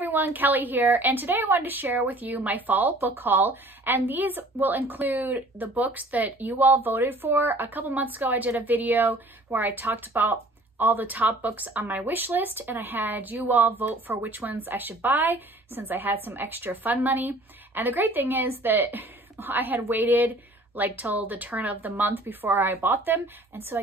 everyone, Kelly here, and today I wanted to share with you my fall book haul, and these will include the books that you all voted for. A couple months ago, I did a video where I talked about all the top books on my wish list, and I had you all vote for which ones I should buy since I had some extra fun money. And the great thing is that I had waited like till the turn of the month before I bought them. And so I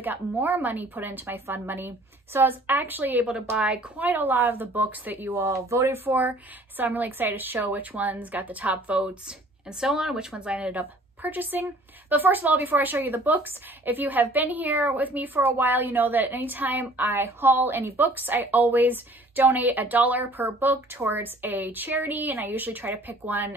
got more money put into my fund money. So I was actually able to buy quite a lot of the books that you all voted for. So I'm really excited to show which ones got the top votes and so on, which ones I ended up purchasing. But first of all, before I show you the books, if you have been here with me for a while, you know that anytime I haul any books, I always donate a dollar per book towards a charity, and I usually try to pick one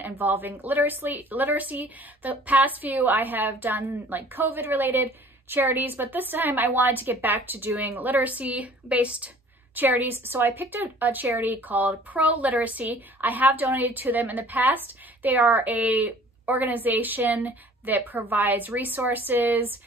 involving literacy. literacy. The past few I have done like COVID related charities, but this time I wanted to get back to doing literacy based charities. So I picked a, a, charity called ProLiteracy. I have donated to them in the past. They are a organization that provides resources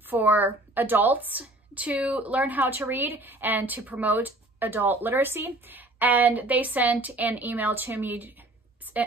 for adults to learn how to read and to promote adult literacy. And they sent an email to me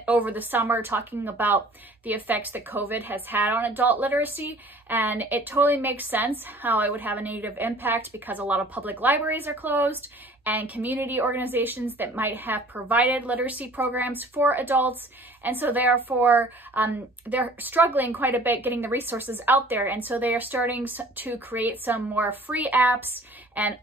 over the summer talking about the effects that COVID has had on adult literacy. And it totally makes sense how it would have a negative impact because a lot of public libraries are closed and community organizations that might have provided literacy programs for adults. And so therefore, um, they're struggling quite a bit getting the resources out there. And so they are starting to create some more free apps and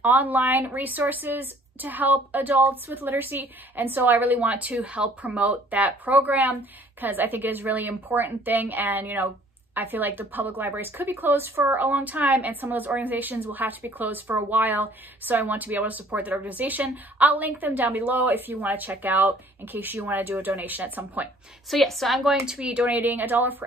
online resources to help adults with literacy. And so I really want to help promote that program because I think it is really important thing. And, you know, I feel like the public libraries could be closed for a long time and some of those organizations will have to be closed for a while. So I want to be able to support that organization. I'll link them down below if you want to check out in case you want to do a donation at some point. So yes, so I'm going to be donating a dollar for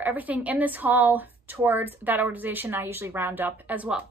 everything in this haul towards that organization. I usually round up as well.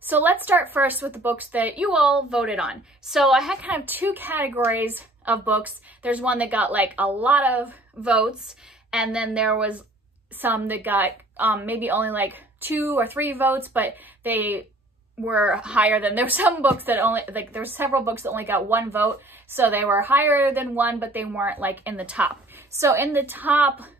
So let's start first with the books that you all voted on. So I had kind of two categories of books. There's one that got like a lot of votes, and then there was some that got um, maybe only like two or three votes, but they were higher than, there were some books that only, like there were several books that only got one vote. So they were higher than one, but they weren't like in the top. So in the top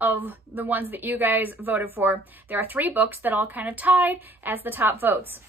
of the ones that you guys voted for, there are three books that all kind of tied as the top votes.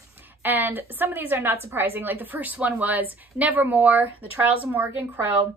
And some of these are not surprising. Like the first one was Nevermoor, The Trials of Morrigan Crow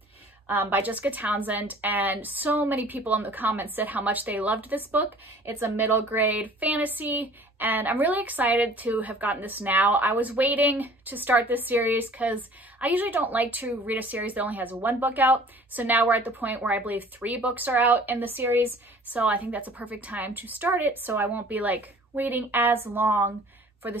um, by Jessica Townsend. And so many people in the comments said how much they loved this book. It's a middle grade fantasy and I'm really excited to have gotten this now. I was waiting to start this series because I usually don't like to read a series that only has one book out. So now we're at the point where I believe three books are out in the series. So I think that's a perfect time to start it so I won't be like waiting as long for the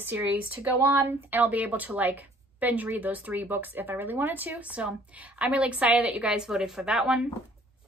series to go on and I'll be able to like binge read those three books if I really wanted to. So I'm really excited that you guys voted for that one.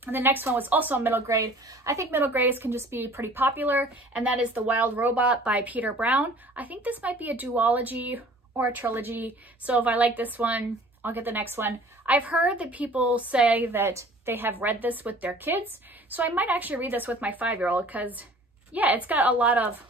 And the next one was also a middle grade. I think middle grades can just be pretty popular, and that is The Wild Robot by Peter Brown. I think this might be a duology or a trilogy, so if I like this one, I'll get the next one. I've heard that people say that they have read this with their kids, so I might actually read this with my five-year-old because, yeah, it's got a lot of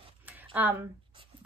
um,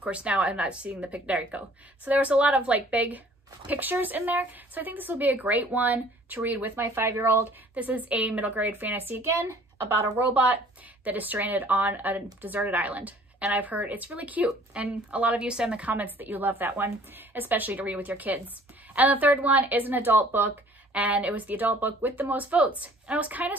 course, now I'm not seeing the pic. There you go. So there was a lot of like big pictures in there. So I think this will be a great one to read with my five-year-old. This is a middle grade fantasy again about a robot that is stranded on a deserted island. And I've heard it's really cute. And a lot of you said in the comments that you love that one, especially to read with your kids. And the third one is an adult book and it was the adult book with the most votes. And I was kind of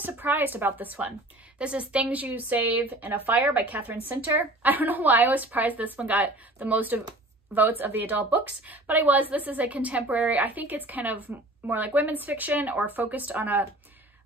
surprised about this one. This is Things You Save in a Fire by Katherine Center. I don't know why I was surprised this one got the most of votes of the adult books, but I was. This is a contemporary, I think it's kind of more like women's fiction or focused on a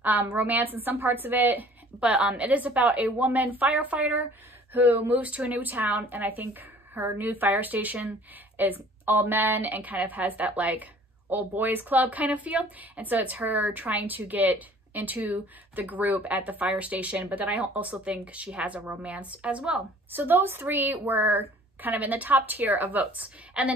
um, romance in some parts of it, but um, it is about a woman firefighter who moves to a new town and I think her new fire station is all men and kind of has that like old boys club kind of feel. And so it's her trying to get into the group at the fire station, but then I also think she has a romance as well. So those three were kind of in the top tier of votes. And the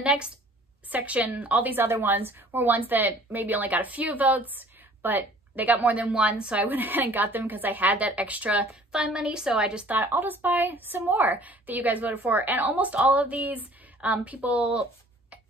next section, all these other ones were ones that maybe only got a few votes, but they got more than one, so I went ahead and got them because I had that extra fun money. So I just thought I'll just buy some more that you guys voted for. And almost all of these um, people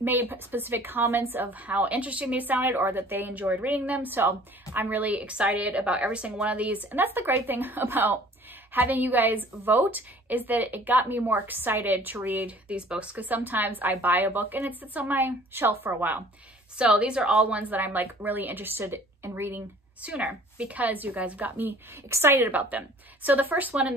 made specific comments of how interesting they sounded or that they enjoyed reading them. So I'm really excited about every single one of these. And that's the great thing about having you guys vote is that it got me more excited to read these books because sometimes I buy a book and it sits on my shelf for a while. So these are all ones that I'm like really interested in reading sooner because you guys got me excited about them. So the first one in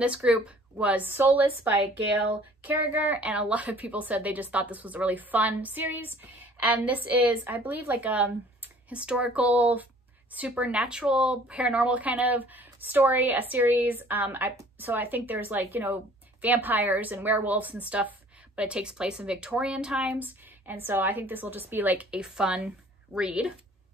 this group was Soulless by Gail Carriger, and a lot of people said they just thought this was a really fun series. And this is, I believe, like a historical, supernatural, paranormal kind of story, a series. Um, I So I think there's like, you know, vampires and werewolves and stuff, but it takes place in Victorian times. And so I think this will just be like a fun read.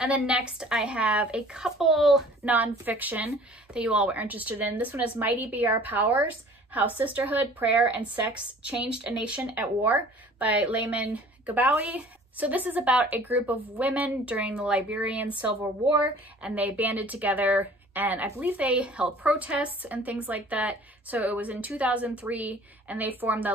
And then next I have a couple nonfiction that you all were interested in. This one is Mighty Be Our Powers, How Sisterhood, Prayer, and Sex Changed a Nation at War by Leymah Gbowee. So this is about a group of women during the Liberian Civil War and they banded together and I believe they held protests and things like that. So it was in 2003 and they formed the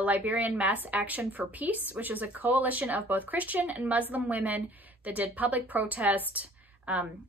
Liberian Mass Action for Peace, which is a coalition of both Christian and Muslim women that did public protest um,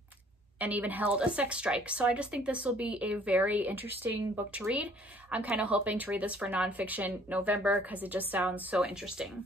and even held a sex strike. So I just think this will be a very interesting book to read. I'm kind of hoping to read this for nonfiction November because it just sounds so interesting.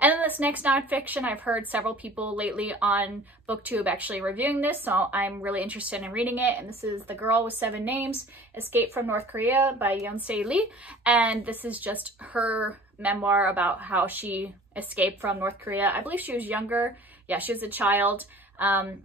And then this next nonfiction, I've heard several people lately on BookTube actually reviewing this, so I'm really interested in reading it. And this is The Girl with Seven Names, Escape from North Korea by Hyeonseo Lee. And this is just her memoir about how she escaped from North Korea. I believe she was younger yeah, she was a child. Um,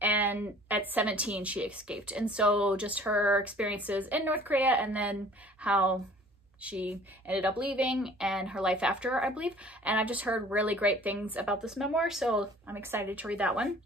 and at 17 she escaped. And so just her experiences in North Korea and then how she ended up leaving and her life after, I believe. And I've just heard really great things about this memoir, so I'm excited to read that one.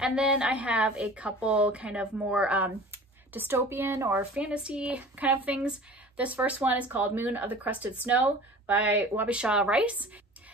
And then I have a couple kind of more um, dystopian or fantasy kind of things. This first one is called Moon of the Crusted Snow by Waubgeshig Rice.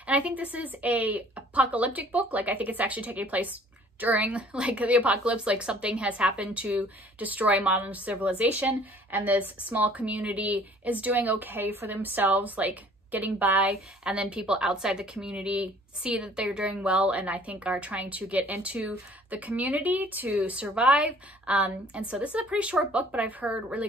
And I think this is a apocalyptic book. Like I think it's actually taking place during like the apocalypse, like something has happened to destroy modern civilization and this small community is doing okay for themselves, like getting by and then people outside the community see that they're doing well and I think are trying to get into the community to survive. Um, and so this is a pretty short book, but I've heard really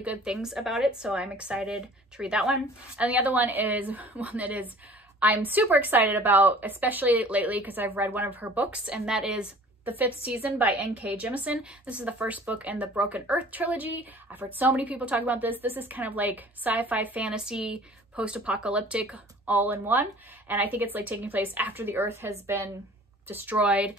good things about it. So I'm excited to read that one. And the other one is one that is I'm super excited about, especially lately because I've read one of her books, and that is The Fifth Season by N.K. Jemisin. This is the first book in the Broken Earth trilogy. I've heard so many people talk about this. This is kind of like sci-fi fantasy, post-apocalyptic all in one. And I think it's like taking place after the earth has been destroyed.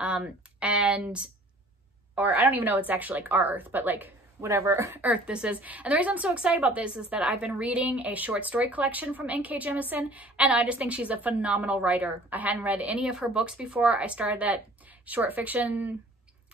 Um, and, or I don't even know it's actually like our earth, but like whatever earth this is. And the reason I'm so excited about this is that I've been reading a short story collection from N.K. Jemisin, and I just think she's a phenomenal writer. I hadn't read any of her books before. I started that short fiction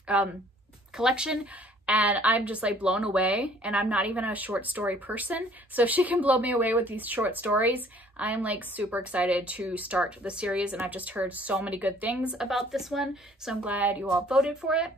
um, collection, and I'm just like blown away, and I'm not even a short story person. So if she can blow me away with these short stories, I'm like super excited to start the series, and I've just heard so many good things about this one, so I'm glad you all voted for it.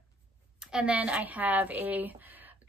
And then I have a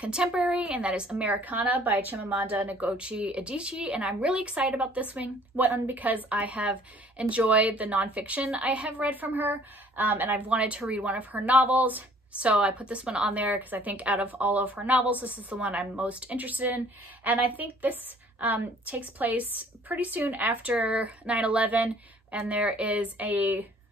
contemporary, and that is Americanah by Chimamanda Ngozi Adichie. And I'm really excited about this one, one because I have enjoyed the nonfiction I have read from her, um, and I've wanted to read one of her novels. So I put this one on there because I think out of all of her novels, this is the one I'm most interested in. And I think this um, takes place pretty soon after 9-11, and there is a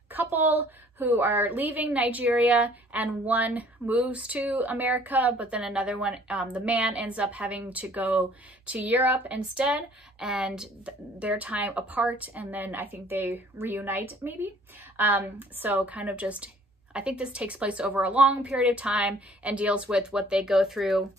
couple who are leaving Nigeria and one moves to America, but then another one, um, the man ends up having to go to Europe instead and th their time apart and then I think they reunite maybe. Um, so kind of just, I think this takes place over a long period of time and deals with what they go through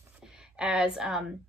as um,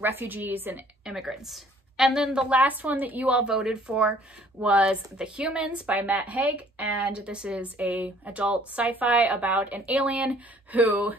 refugees and immigrants. And then the last one that you all voted for was The Humans by Matt Haig. And this is a adult sci-fi about an alien who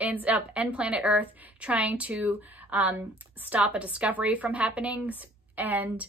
ends up in planet Earth trying to um, stop a discovery from happening and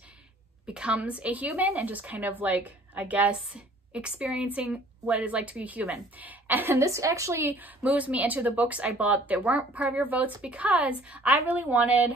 becomes a human and just kind of like, I guess, experiencing what it is like to be human. And this actually moves me into the books I bought that weren't part of your votes because I really wanted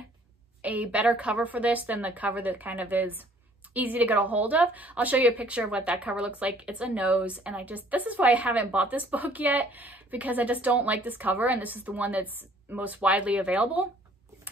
a better cover for this than the cover that kind of is easy to get a hold of. I'll show you a picture of what that cover looks like. It's a nose and I just, this is why I haven't bought this book yet because I just don't like this cover and this is the one that's most widely available.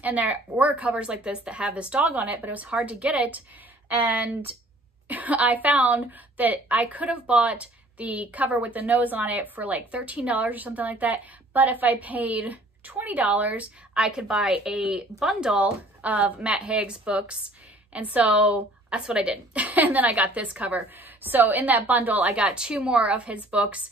And there were covers like this that have this dog on it, but it was hard to get it. And I found that I could have bought the cover with the nose on it for like $13 or something like that. But if I paid $20, I could buy a bundle of Matt Haig's books. And so that's what I did. and then I got this cover. So in that bundle, I got two more of his books.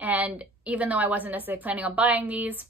And even though I wasn't necessarily planning on buying these,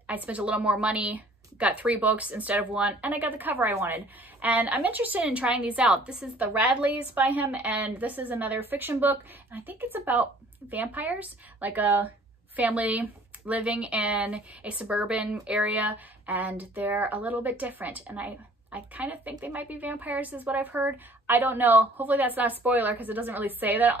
I spent a little more money, got three books instead of one, and I got the cover I wanted. And I'm interested in trying these out. This is The Radleys by him, and this is another fiction book. And I think it's about vampires, like a family living in a suburban area, and they're a little bit different. And I I kind of think they might be vampires is what I've heard. I don't know. Hopefully that's not a spoiler because it doesn't really say that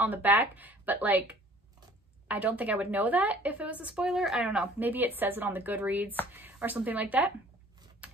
on the back, but like, I don't think I would know that if it was a spoiler. I don't know. Maybe it says it on the Goodreads or something like that.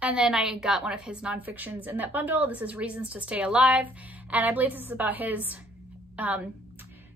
And then I got one of his nonfictions in that bundle. This is Reasons to Stay Alive. And I believe this is about his um,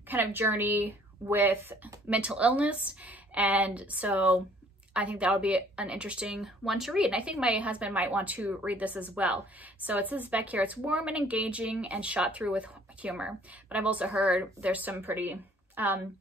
kind of journey with mental illness. And so I think that would be an interesting one to read. And I think my husband might want to read this as well. So it says back here, it's warm and engaging and shot through with humor. But I've also heard there's some pretty um,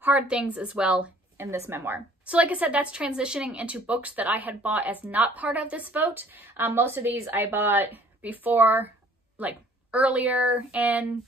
hard things as well in this memoir. So like I said, that's transitioning into books that I had bought as not part of this vote. Um, most of these I bought before, like earlier and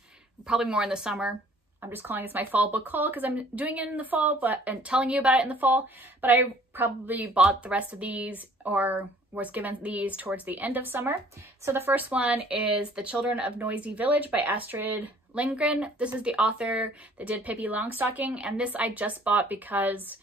probably more in the summer. I'm just calling this my fall book haul because I'm doing it in the fall but and telling you about it in the fall. But I probably bought the rest of these or was given these towards the end of summer. So the first one is The Children of Noisy Village by Astrid Lindgren. This is the author that did Pippi Longstocking and this I just bought because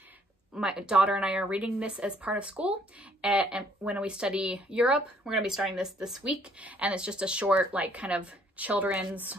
my daughter and I are reading this as part of school and, and when we study Europe we're going to be starting this this week and it's just a short like kind of children's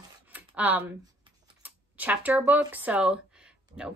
um, chapter book. So, you know,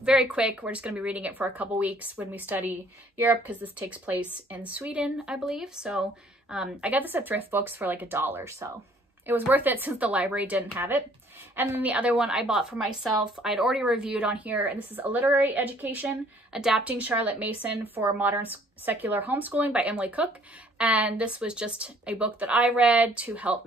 very quick. We're just going to be reading it for a couple weeks when we study Europe because this takes place in Sweden, I believe. So um, I got this at Thrift Books for like a dollar. So it was worth it since the library didn't have it. And then the other one I bought for myself, I'd already reviewed on here, and this is A Literary Education, Adapting Charlotte Mason for Modern Secular Homeschooling by Emily Cook. And this was just a book that I read to help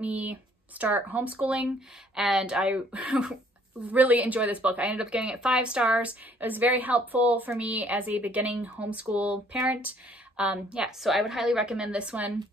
me start homeschooling. And I really enjoy this book. I ended up giving it five stars. It was very helpful for me as a beginning homeschool parent. Um, yeah, so I would highly recommend this one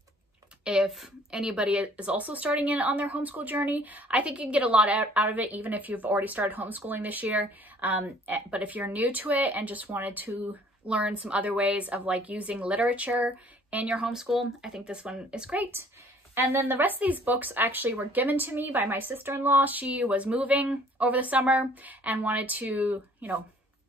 if anybody is also starting in on their homeschool journey. I think you can get a lot out, out of it even if you've already started homeschooling this year. Um, eh, but if you're new to it and just wanted to learn some other ways of like using literature in your homeschool, I think this one is great. And then the rest of these books actually were given to me by my sister-in-law. She was moving over the summer and wanted to, you know,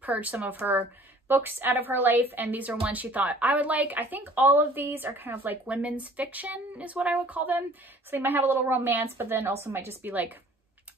purge some of her books out of her life. And these are ones she thought I would like. I think all of these are kind of like women's fiction is what I would call them. So they might have a little romance, but then also might just be like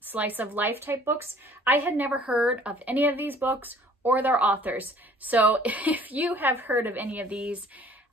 slice of life type books. I had never heard of any of these books or their authors. So if you have heard of any of these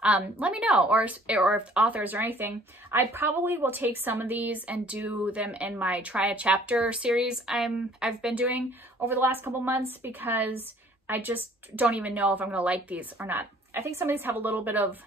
um, let me know, or, or if authors or anything. I probably will take some of these and do them in my try a chapter series I'm, I've been doing over the last couple months because I just don't even know if I'm going to like these or not. I think some of these have a little bit of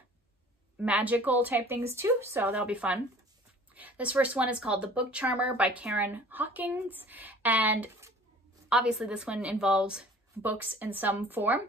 magical type things too, so that'll be fun. This first one is called The Book Charmer by Karen Hawkins, and obviously this one involves books in some form.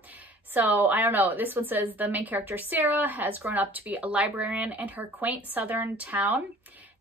So I don't know, this one says the main character Sarah has grown up to be a librarian in her quaint southern town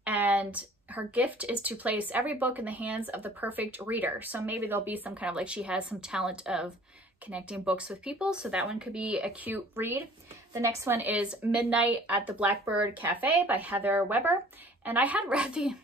and her gift is to place every book in the hands of the perfect reader. So maybe there'll be some kind of like she has some talent of connecting books with people. So that one could be a cute read. The next one is Midnight at the Blackbird Cafe by Heather Weber. And I had read the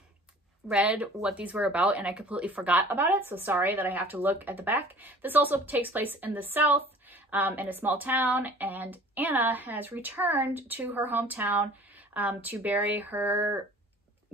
read what these were about and I completely forgot about it. So sorry that I have to look at the back. This also takes place in the South um, in a small town, and Anna has returned to her hometown um, to bury her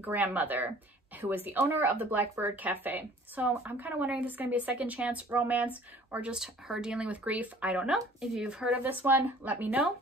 grandmother, who was the owner of the Blackbird Cafe. So I'm kind of wondering if this is going to be a second chance romance or just her dealing with grief. I don't know. If you've heard of this one, let me know.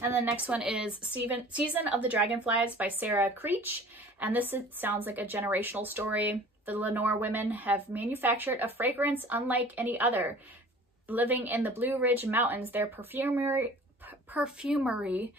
And the next one is Season of the Dragonflies by Sarah Creech. And this sounds like a generational story. The Lenore women have manufactured a fragrance unlike any other. Living in the Blue Ridge Mountains, their perfumery, perfumery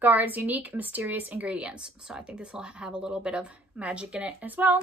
guards unique, mysterious ingredients. So I think this will have a little bit of magic in it as well.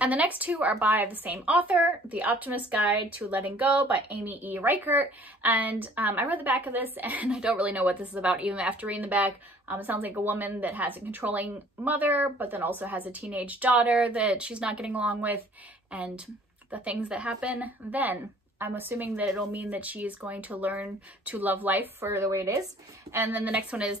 And the next two are by the same author, The Optimist Guide to Letting Go by Amy E. Reichert. And um, I read the back of this and I don't really know what this is about even after reading the back. Um, it sounds like a woman that has a controlling mother, but then also has a teenage daughter that she's not getting along with and the things that happen then. I'm assuming that it'll mean that she is going to learn to love life for the way it is. And then the next one is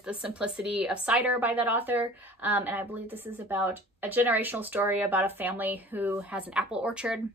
The Simplicity of Cider by that author. Um, and I believe this is about a generational story about a family who has an apple orchard.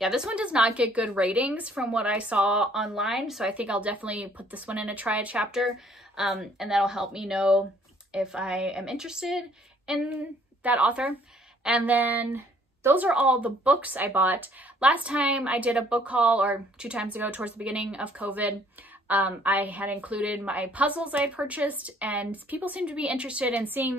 Yeah, this one does not get good ratings from what I saw online. So I think I'll definitely put this one in a try a chapter. Um, and that'll help me know if I am interested in that author. And then those are all the books I bought. Last time I did a book haul, or two times ago towards the beginning of COVID, um, I had included my puzzles I had purchased and people seemed to be interested in seeing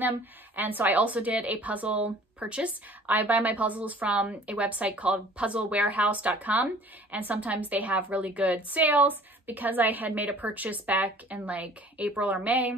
them. And so I also did a puzzle purchase. I buy my puzzles from a website called puzzlewarehouse.com and sometimes they have really good sales because I had made a purchase back in like April or May.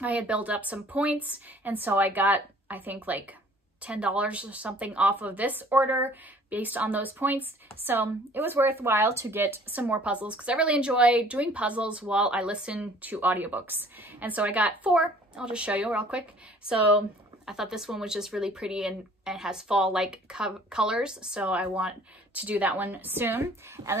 I had built up some points and so I got, I think like $10 or something off of this order based on those points. So it was worthwhile to get some more puzzles because I really enjoy doing puzzles while I listen to audiobooks. And so I got four. I'll just show you real quick. So I thought this one was just really pretty and, and has fall-like co colors. So I want to do that one soon. And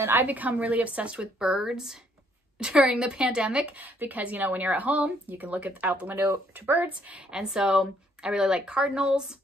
then I become really obsessed with birds during the pandemic because, you know, when you're at home, you can look out the window to birds. And so I really like cardinals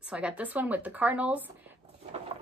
so I got this one with the cardinals.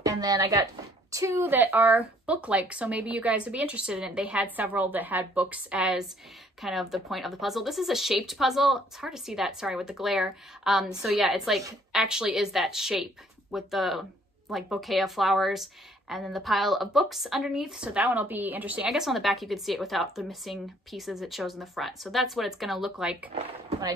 And then I got two that are book-like, so maybe you guys would be interested in it. They had several that had books as kind of the point of the puzzle. This is a shaped puzzle. It's hard to see that, sorry, with the glare. Um, so yeah, it's like, actually is that shape with the like bouquet of flowers and then the pile of books underneath. So that one will be interesting. I guess on the back you could see it without the missing pieces it shows in the front. So that's what it's gonna look like when I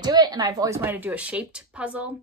do it. And I've always wanted to do a shaped puzzle.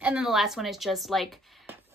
And then the last one is just like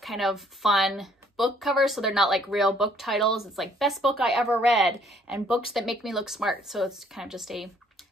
kind of fun book covers. So they're not like real book titles. It's like best book I ever read and books that make me look smart. So it's kind of just a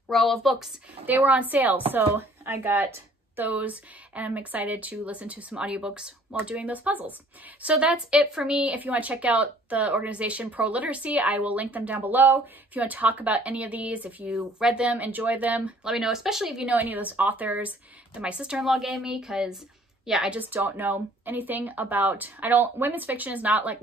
row of books. They were on sale. So I got those and I'm excited to listen to some audiobooks while doing those puzzles. So that's it for me. If you want to check out the organization ProLiteracy, I will link them down below. If you want to talk about any of these, if you read them, enjoy them, let me know, especially if you know any of those authors that my sister-in-law gave me because yeah, I just don't know anything about, I don't, women's fiction is not like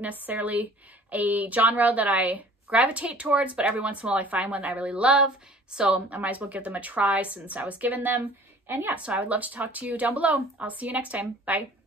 necessarily a genre that I gravitate towards, but every once in a while I find one that I really love. So I might as well give them a try since I was given them. And yeah, so I would love to talk to you down below. I'll see you next time. Bye.